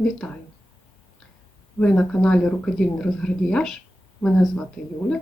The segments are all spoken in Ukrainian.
Вітаю! Ви на каналі Рукодільний розградіяж. Мене звати Юля.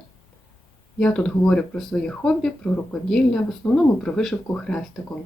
Я тут говорю про своє хобі, про рукоділля, в основному про вишивку хрестиком.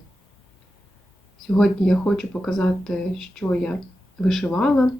Сьогодні я хочу показати, що я вишивала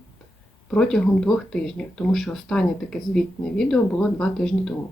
протягом двох тижнів, тому що останнє таке звітне відео було два тижні тому.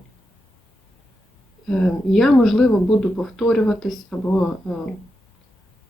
Е, Я, можливо, буду повторюватись або е,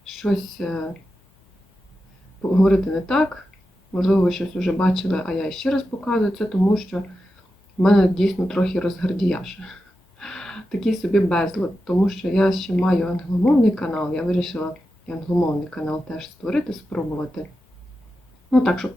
щось е, говорити не так. Можливо, ви щось вже бачили, а я ще раз показую це, тому що в мене дійсно трохи розгардіяж. Такий собі безлад, тому що я ще маю англомовний канал, я вирішила англомовний канал теж створити, спробувати. Ну так, щоб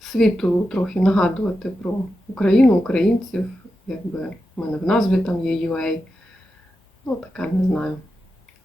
світу трохи нагадувати про Україну, українців, якби в мене в назві там є UA. Ну, така, не знаю.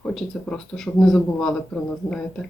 Хочеться просто, щоб не забували про нас, знаєте.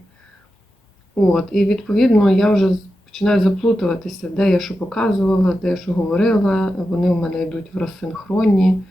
От, і відповідно я вже починаю заплутуватися, де я що показувала, де я що говорила. Вони в мене йдуть в розсинхронні.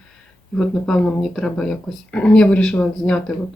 І от, напевно, мені треба якось. Я вирішила зняти от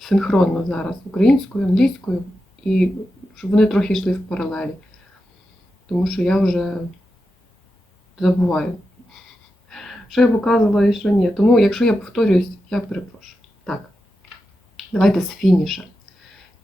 синхронно зараз українською, англійською, і щоб вони трохи йшли в паралелі. Тому що я вже забуваю, що я показувала і що ні. Тому, якщо я повторююсь, я перепрошую. Так, давайте з фініша.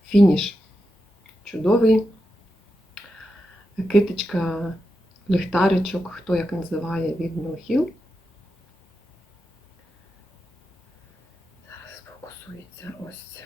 Фініш чудовий. Китичка, ліхтаричок, хто як називає від Hill. Зараз фокусується ось.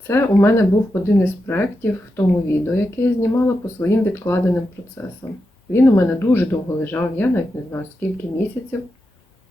Це у мене був один із проєктів в тому відео, яке я знімала по своїм відкладеним процесам. Він у мене дуже довго лежав, я навіть не знаю скільки місяців.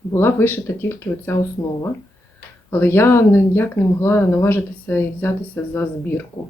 Була вишита тільки оця основа, але я ніяк не могла наважитися і взятися за збірку.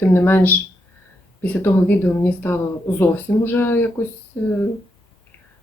Тим не менш, після того відео мені стало зовсім уже якось е,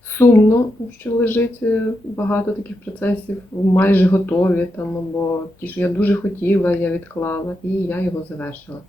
сумно, що лежить е, багато таких процесів, майже готові там, або ті, що я дуже хотіла, я відклала, і я його завершила.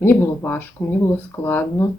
Мені було важко, мені було складно.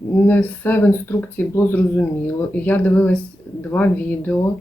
Не все в інструкції було зрозуміло. І я дивилась два відео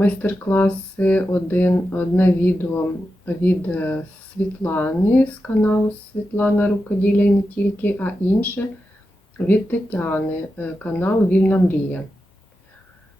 майстер-класи, одне відео від е, Світлани з каналу Світлана Рукоділля і не тільки, а інше від Тетяни, е, канал Вільна Мрія.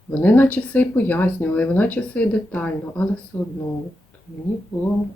Вони наче все і пояснювали, наче все і детально, але все одно мені було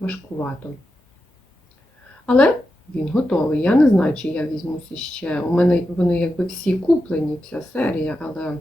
важкувато. Але він готовий. Я не знаю, чи я візьмуся ще. У мене вони якби всі куплені, вся серія, але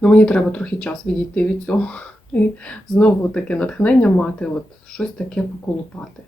ну, мені треба трохи час відійти від цього. І знову таке натхнення мати, от щось таке поколупати.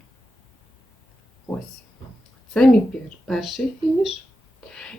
Ось. Це мій перший фініш.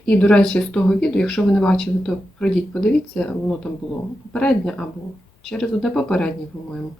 І, до речі, з того відео, якщо ви не бачили, то пройдіть, подивіться, воно там було попереднє або через одне попереднє, по-моєму.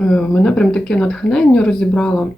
Е, Мене прям таке натхнення розібрало.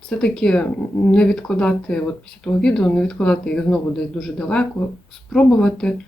Все-таки не відкладати, от після того відео, не відкладати їх знову десь дуже далеко, спробувати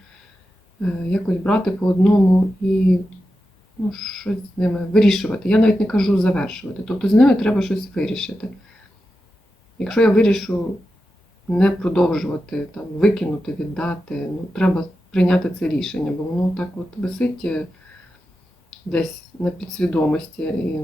якось брати по одному і ну, щось з ними вирішувати. Я навіть не кажу завершувати. Тобто з ними треба щось вирішити. Якщо я вирішу не продовжувати, там, викинути, віддати, ну, треба прийняти це рішення, бо воно так от висить е, десь на підсвідомості і,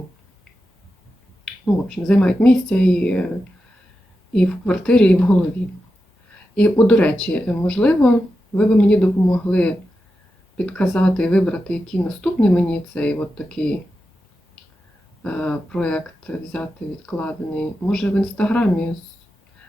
ну, в общем, займають місце і, е, і в квартирі, і в голові. І, о, до речі, можливо, ви би мені допомогли підказати і вибрати, який наступний мені цей от такий е, проєкт взяти відкладений. Може в інстаграмі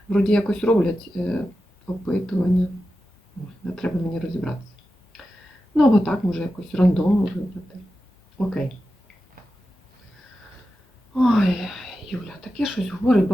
вроді якось роблять е, опитування. Не треба мені розібратися. Ну, або так, може якось рандомно вибрати. Окей. Ой, Юля, таке щось говорить.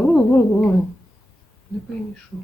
Не поймі, що.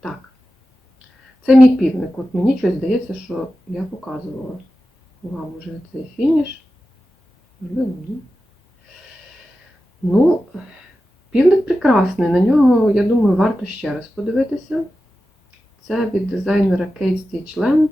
Так. Це мій півник. От мені щось здається, що я показувала вам уже цей фініш. Ну, півник прекрасний. На нього, я думаю, варто ще раз подивитися. Це від дизайнера Stitch Land.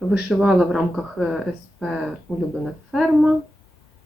Вишивала в рамках е, СП Улюблена ферма.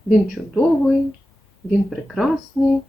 Він чудовий, він прекрасний.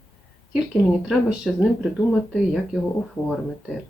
Тільки мені треба ще з ним придумати, як його оформити.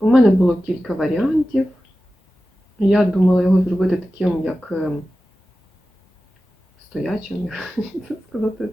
У мене було кілька варіантів. Я думала його зробити таким, як е, стоячим, як сказати.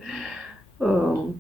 Ем,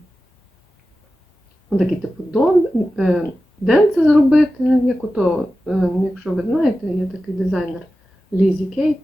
ну, такий типу дон, е, денце зробити, як ото, е, якщо ви знаєте, є такий дизайнер Лізі Кейт.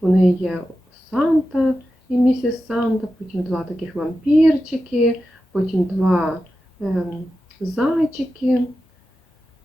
У неї є Санта і місіс Санта, потім два таких вампірчики, потім два ем, зайчики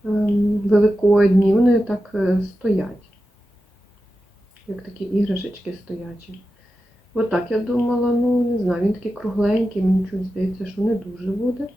великодні. Вони так е, стоять, як такі іграшечки стоячі. Отак я думала, ну не знаю, він такий кругленький, мені чуть здається, що не дуже буде.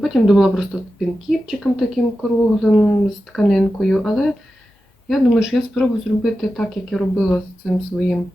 Потім думала просто пінкіпчиком таким круглим з тканинкою, але я думаю, що я спробую зробити так, як я робила з цим своїм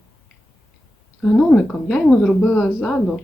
гномиком. Я йому зробила ззаду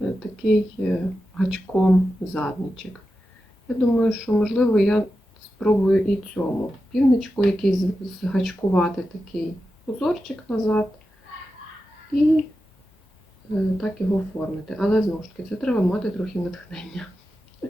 е, такий е, гачком задничок. Я думаю, що можливо я спробую і цьому півничку якийсь згачкувати такий узорчик назад і е, так його оформити. Але знову ж таки, це треба мати трохи натхнення.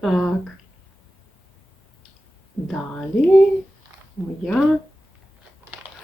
Так. Далі моя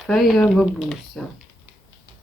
фея бабуся.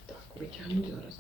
Так, витягну зараз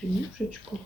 женюшечку.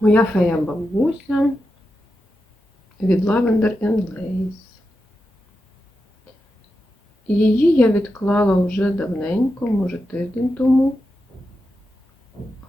Моя фея бабуся від Lavender and Lace. Її я відклала вже давненько, може тиждень тому.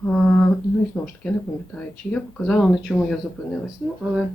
А, ну і знову ж таки, я не пам'ятаю, чи я показала, на чому я зупинилась. Ну, але,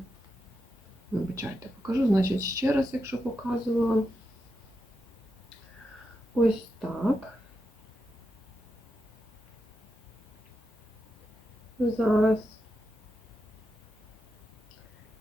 вибачайте, покажу, значить, ще раз, якщо показувала. Ось так. Зараз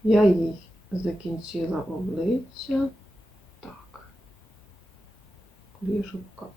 я їй закінчила обличчя. Так. Я шукаю?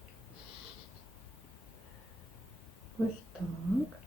Ось так.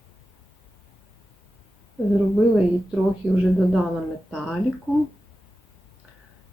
Зробила їй трохи, вже додала металіку.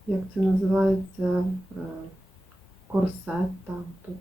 Як це називається? Е, Корсет там тут.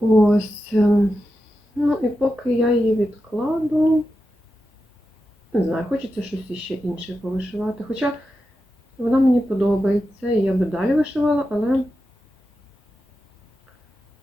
Ось. е, Ну і поки я її відкладу. Не знаю, хочеться щось іще інше повишивати. Хоча вона мені подобається, і я би далі вишивала, але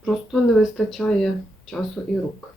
просто не вистачає часу і рук.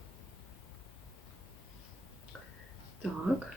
Так.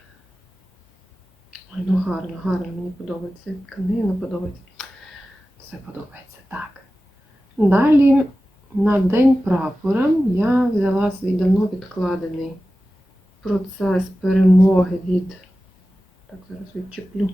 Ой, ну гарно, гарно, мені подобається. Тканина подобається. Все подобається. Так. Далі на День прапора я взяла свій давно відкладений процес перемоги від. Так, зараз відчеплю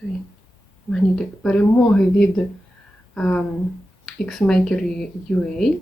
цей магнітик перемоги від ем, Xmaker UA.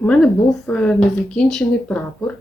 У мене був е, незакінчений прапор.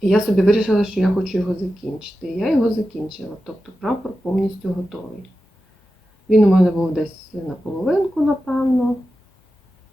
І я собі вирішила, що я хочу його закінчити. І я його закінчила. Тобто прапор повністю готовий. Він у мене був десь на половинку, напевно.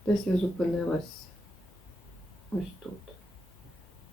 Десь я зупинилась ось тут.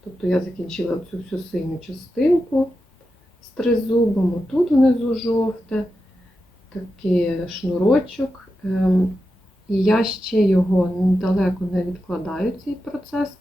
Тобто я закінчила цю всю синю частинку з тризубом, тут внизу жовте, такий шнурочок. Ем, І я ще його далеко не відкладаю, цей процес.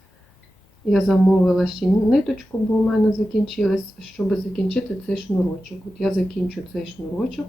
Я замовила ще ниточку, бо у мене закінчилась, щоб закінчити цей шнурочок. От я закінчу цей шнурочок,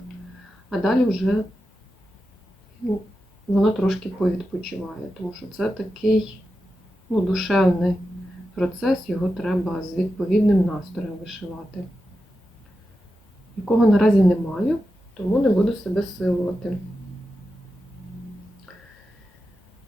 а далі вже ну, вона трошки повідпочиває, тому що це такий ну, душевний процес, його треба з відповідним настроєм вишивати. Якого наразі не маю, тому не буду себе силувати.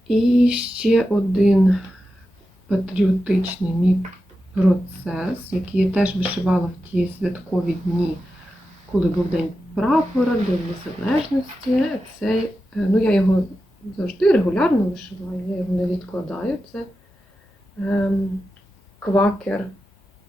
І ще один патріотичний мій процес, який я теж вишивала в ті святкові дні, коли був День прапора, День Незалежності. Це, е, ну, я його завжди регулярно вишиваю, я його не відкладаю. Це ем, квакер,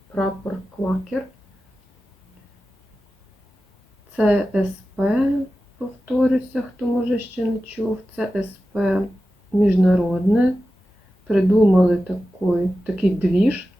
прапор квакер. Це СП, повторюся, хто може ще не чув. Це СП міжнародне. Придумали такий, такий двіж,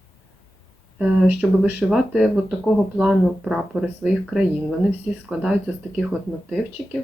е, щоб вишивати от такого плану прапори своїх країн. Вони всі складаються з таких от мотивчиків.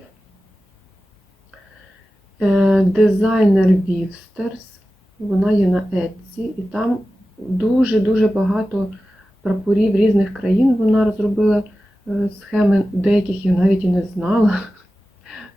Е, Дизайнер Вівстерс, вона є на Etsy, і там дуже-дуже багато прапорів різних країн вона розробила Е, Схеми деяких я навіть і не знала.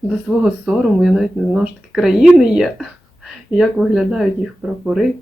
До свого сорому я навіть не знала, що такі країни є, як виглядають їх прапори.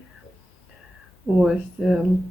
Ось. ем.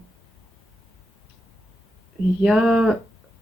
Я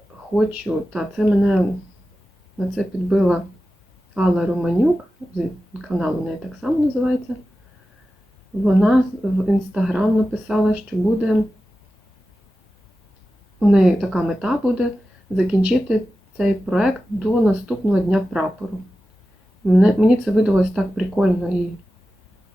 хочу, та це мене на це підбила Алла Романюк, канал у неї так само називається. Вона в інстаграм написала, що буде. У неї така мета буде закінчити цей проект до наступного дня прапору. Мені це видалось так прикольно і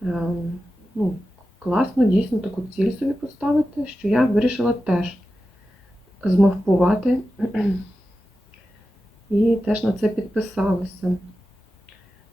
е, ну, класно, дійсно таку ціль собі поставити, що я вирішила теж змавпувати і теж на це підписалася.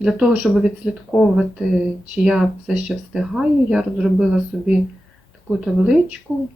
Для того, щоб відслідковувати, чи я все ще встигаю, я розробила собі таку табличку,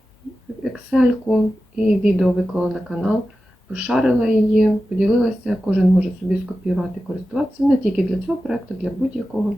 Excel і відео виклала на канал, пошарила її, поділилася, кожен може собі скопіювати користуватися не тільки для цього проєкту, для будь-якого.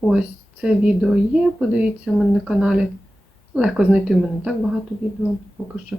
Ось це відео є, подивіться у мене на каналі. Легко знайти в мене так багато відео поки що.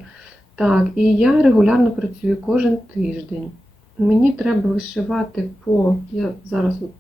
Так, і я регулярно працюю кожен тиждень. Мені треба вишивати по. Я зараз от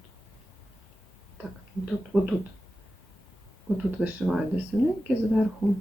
так, тут, отут. Отут вишиваю десенинки зверху.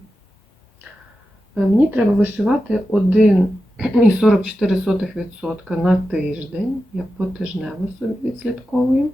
Е, Мені треба вишивати 1,44% на тиждень. Я потижнево собі відслідковую.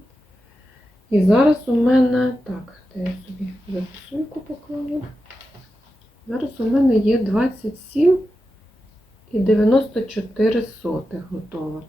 І зараз у мене. Так, де я собі записуйку поклала. Зараз у мене є 27 і 94 сотих готова.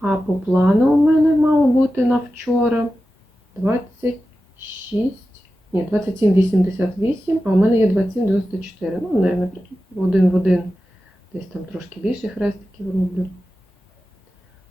А по плану у мене мало бути на вчора 26, ні, 27,88, а у мене є 27,94. Ну, навіть один в один, десь там трошки більше хрестиків роблю.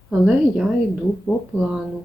Але я йду по плану.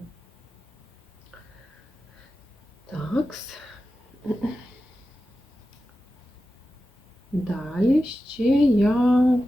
Такс. Далі ще я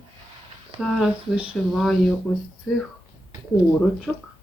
зараз вишиваю ось цих курочок.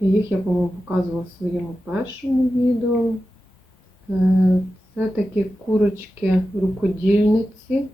Їх я, по-моєму, показувала в своєму першому відео. Е, Це такі курочки рукодільниці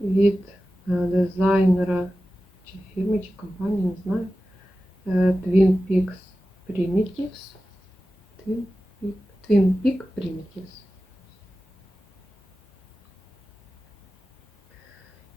від е, дизайнера чи фірми, чи компанії, не знаю. Е, Twin Peaks Primitives. Twin Peak Primitives.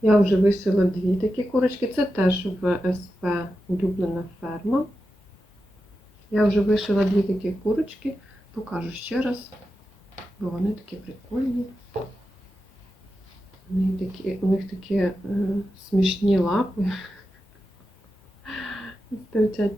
Я вже вишила дві такі курочки. Це теж в СП улюблена ферма. Я вже вишила дві такі курочки. Покажу ще раз, бо вони такі прикольні. Вони такі, у них такі е, смішні лапи.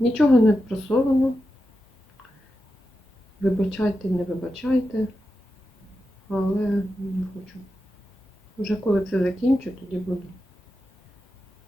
Нічого не просовано. Вибачайте, не вибачайте, але не хочу. Вже коли це закінчу, тоді буду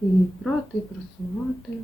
і брати, і просувати.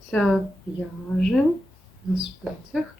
Ця в'яже на спицях.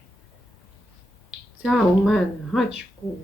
Ця у мене гачкує.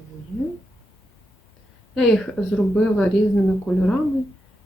Я їх зробила різними кольорами,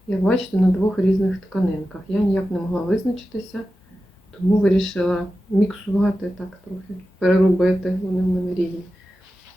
як бачите, на двох різних тканинках. Я ніяк не могла визначитися, тому вирішила міксувати так трохи, переробити, вони в мене різні.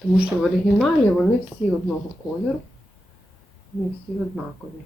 Тому що в оригіналі вони всі одного кольору. Вони всі однакові.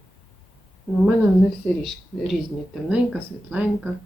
У мене вони всі різні. Темненька, світленька,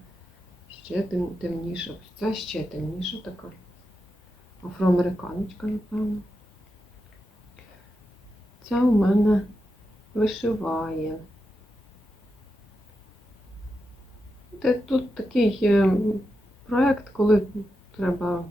ще тем- темніша. Ось ця ще темніша така. Афроамериканочка, напевно. Ця у мене вишиває. Тут такий е, проект, коли треба.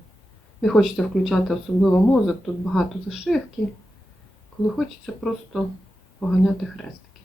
Не хочеться включати особливо мозок, тут багато зашивки. Коли хочеться просто поганяти хрестики.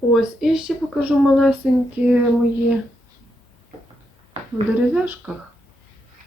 Ось, і ще покажу малесенькі мої в дерев'яшках.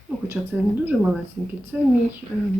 Ну, хоча це не дуже малесенький, це мій е,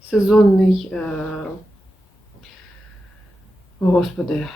сезонний, е, господи,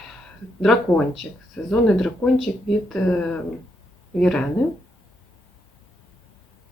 дракончик. Сезонний дракончик від е, Вірени.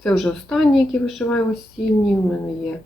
Це вже останні, які вишиваю осінні. У мене є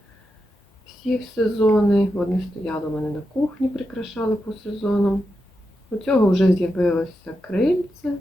всі сезони. Вони стояли у мене на кухні, прикрашали по сезонам. У цього вже з'явилося крильце.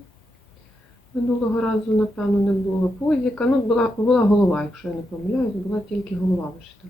Минулого разу, напевно, не було позіка. Ну, була, була голова, якщо я не помиляюсь, була тільки голова вишита.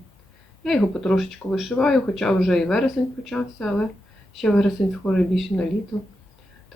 Я його потрошечку вишиваю, хоча вже і вересень почався, але ще вересень схожий більше на літо.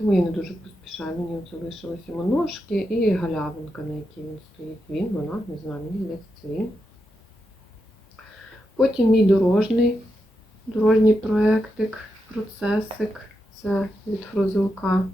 Тому я не дуже поспішаю. Мені от залишилось йому ножки і галявинка, на якій він стоїть. Він, вона, не знаю, мені здається, він. Потім мій дорожній, дорожній проєктик, процесик. Це від фрозилка.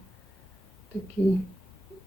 Такий.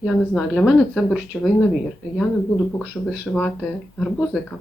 Я не знаю, для мене це борщовий набір. Я не буду поки що вишивати гарбузика,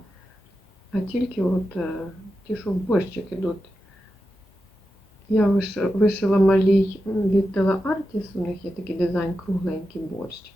а тільки от е, ті, що в борщик ідуть. Я вишила малій від Тела Артіс, у них є такий дизайн кругленький борщ.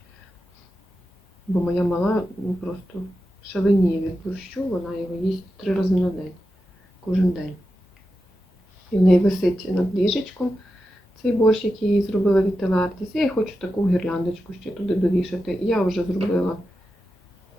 Бо моя мала ну, просто шаленіє від борщу, вона його їсть три рази на день, кожен день. І в неї висить над ліжечком цей борщ, який їй зробила від Тела Артіс. Я хочу таку гірляндочку ще туди довішати. Я вже зробила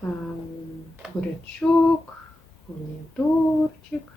ем, бурячок, помідорчик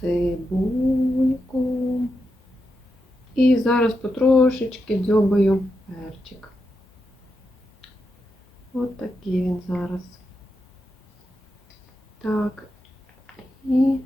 цибульку. І зараз потрошечки дзьобаю перчик. От такий він зараз. Так. І,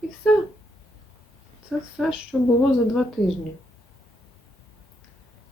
і все. Це все, що було за два тижні.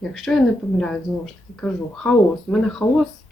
Якщо я не помиляю, знову ж таки кажу, хаос. У мене хаос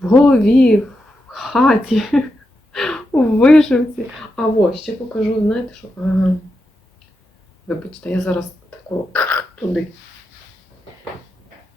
в голові, в хаті, у вишивці. А ось ще покажу, знаєте що? Ага. Вибачте, я зараз тако туди.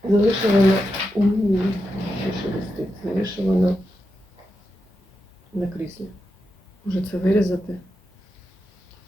Залишила на. Залишила на, на кріслі. Може це вирізати?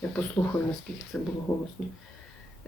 Я послухаю, наскільки це було голосно.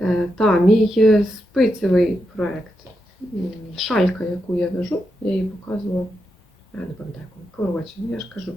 Е, та, мій е, спицевий проєкт. Шалька, яку я вяжу, я її показувала. Я не пам'ятаю. Коротше, я ж кажу.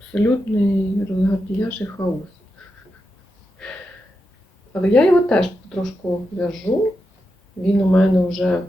Абсолютний розгардіяж і хаос. Але я його теж потрошку в'яжу. Він у мене вже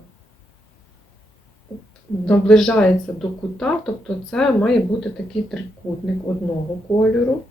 наближається до кута, тобто це має бути такий трикутник одного кольору.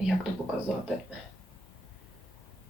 Як то показати?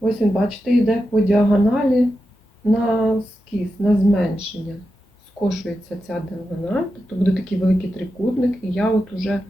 Ось він, бачите, йде по діагоналі на скіс, на зменшення. Скошується ця діагональ, тобто буде такий великий трикутник, і я от уже,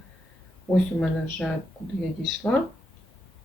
ось у мене вже куди я дійшла.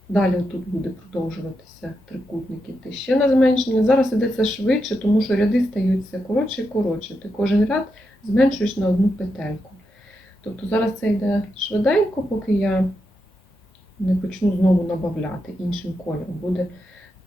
Далі тут буде продовжуватися трикутник іти ще на зменшення. Зараз це швидше, тому що ряди стають все коротше і коротше. Ти кожен ряд зменшуєш на одну петельку. Тобто зараз це йде швиденько, поки я не почну знову набавляти іншим кольором. Буде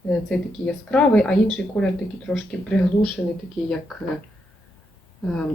е, цей такий яскравий, а інший колір такий трошки приглушений, такий, як, е,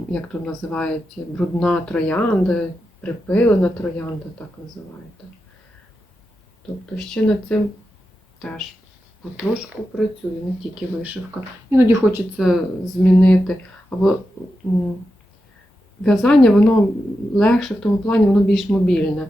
як тут називають, брудна троянда, припилена троянда, так називають. Тобто ще над цим теж потрошку працюю, не тільки вишивка. Іноді хочеться змінити. Або в'язання, воно легше в тому плані, воно більш мобільне.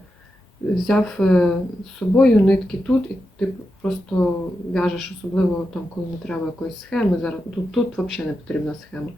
Взяв е, з собою нитки тут, і ти просто в'яжеш, особливо там, коли не треба якоїсь схеми. Зараз тут, тут взагалі не потрібна схема.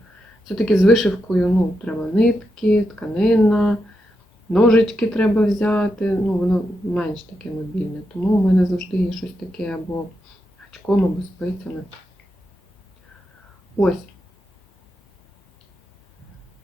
Все-таки з вишивкою ну, треба нитки, тканина, ножички треба взяти. Ну, воно менш таке мобільне. Тому у мене завжди є щось таке або гачком, або спицями. Ось.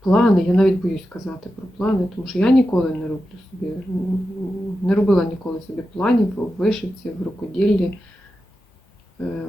Плани, я навіть боюсь казати про плани, тому що я ніколи не роблю собі, не робила ніколи собі планів у вишивці, в рукоділлі. Е,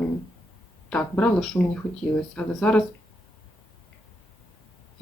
Так, брала, що мені хотілося. Але зараз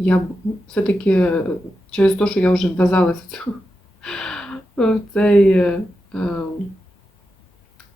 я все-таки е, через те, що я вже вв'язалася в цю- в цей е, ем,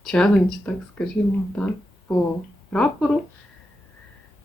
челендж, так скажімо, так, по прапору.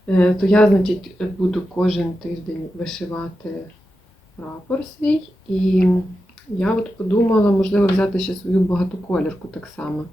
Е, то я, значить, буду кожен тиждень вишивати прапор свій. І я от подумала, можливо, взяти ще свою багатоколірку так само.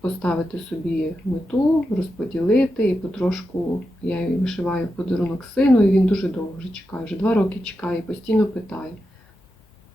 Поставити собі мету, розподілити і потрошку я її вишиваю подарунок сину, і він дуже довго вже чекає, вже два роки чекає і постійно питає.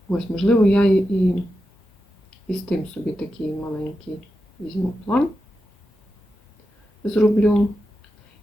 Ось, можливо, я і, і, і з тим собі такий маленький візьму план, зроблю.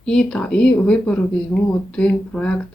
І, та, і виберу, візьму один проєкт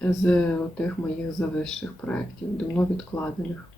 з тих моїх завищих проєктів, давно відкладених.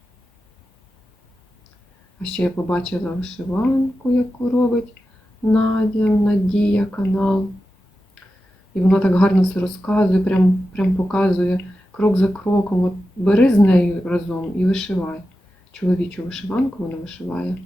Ще я побачила вишиванку, яку робить Надя, Надія канал. І вона так гарно все розказує, прям, прям показує крок за кроком. От бери з нею разом і вишивай. Чоловічу вишиванку вона вишиває.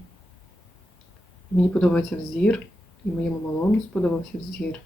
Мені подобається взір, і моєму малому сподобався взір.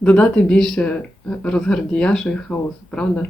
Додати більше розгардіяшу і хаосу, правда?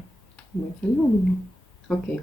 Ми це любимо. Окей.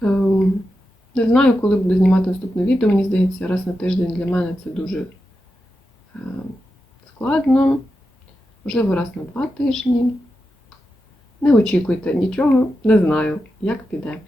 Ем, не знаю, коли буду знімати наступне відео. Мені здається, раз на тиждень для мене це дуже е, складно. Можливо, раз на два тижні. Не очікуйте нічого, не знаю, як піде.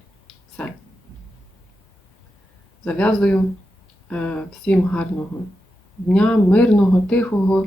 Все. Зав'язую. Е, всім гарного дня, мирного, тихого,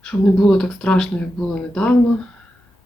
щоб не було так страшно, як було недавно.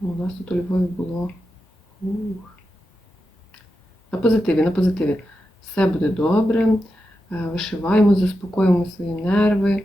У нас тут у Львові було. Ух. На позитиві, на позитиві. Все буде добре. Е, Вишиваємо, заспокоїмо свої нерви,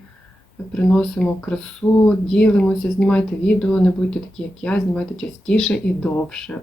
приносимо красу, ділимося, знімайте відео, не будьте такі, як я, знімайте частіше і довше.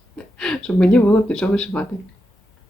Щоб мені було під що вишивати.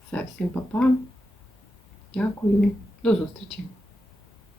Все, всім па-па. Дякую. До зустрічі!